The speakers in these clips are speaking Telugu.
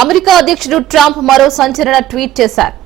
అమెరికా అధ్యక్షుడు ట్రంప్ మరో సంచలన ట్వీట్ చేశారు.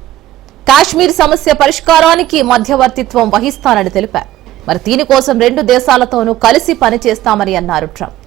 కాశ్మీర్ సమస్య పరిష్కారానికి మధ్యవర్తిత్వం వహిస్తానని తెలిపారు. మరి దీనికోసం రెండు దేశాలతోనూ కలిసి పనిచేస్తామని అన్నారు ట్రంప్.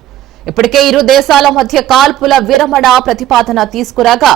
ఇప్పటికే ఇరు దేశాల మధ్య కాల్పుల విరమణ ప్రతిపాదన తీసుకురాగా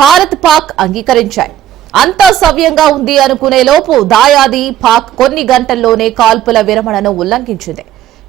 భారత్ పాక్ అంగీకరించాయి. అంతా సవ్యంగా ఉంది అనుకునే లోపు దాయాది పాక్ కొన్ని గంటల్లోనే కాల్పుల విరమణను ఉల్లంఘించింది.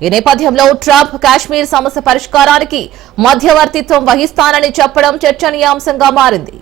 ఈ నేపథ్యంలో ట్రంప్ కాశ్మీర్ సమస్య పరిష్కారానికి మధ్యవర్తిత్వం వహిస్తానని చెప్పడం చర్చనీయాంశంగా మారింది.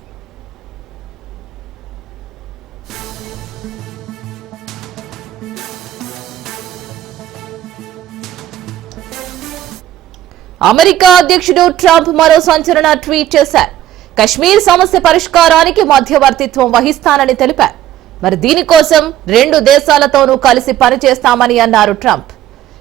అమెరికా అధ్యక్షుడు ట్రంప్ మరో సంచలన ట్వీట్ చేశారు. కశ్మీర్ సమస్య పరిష్కారానికి మధ్యవర్తిత్వం వహిస్తానని తెలిపారు. మరి దీనికోసం రెండు దేశాలతోనూ కలిసి పనిచేస్తామని అన్నారు ట్రంప్.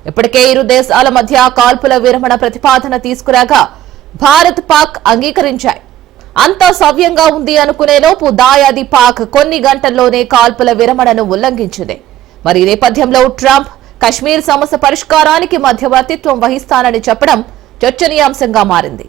ఇప్పటికే ఇరు దేశాల మధ్య కాల్పుల విరమణ ప్రతిపాదన తీసుకురాగా భారత్ పాక్ అంగీకరించాయి. అంతా సవ్యంగా ఉంది అనుకునేలోపు దాయాది పాక్ కొన్ని గంటల్లోనే కాల్పుల విరమణను ఉల్లంఘించింది. మరి ఈ నేపథ్యంలో ట్రంప్ కశ్మీర్ సమస్య పరిష్కారానికి మధ్యవర్తిత్వం వహిస్తానని చెప్పడం చర్చనీయాంశంగా మారింది.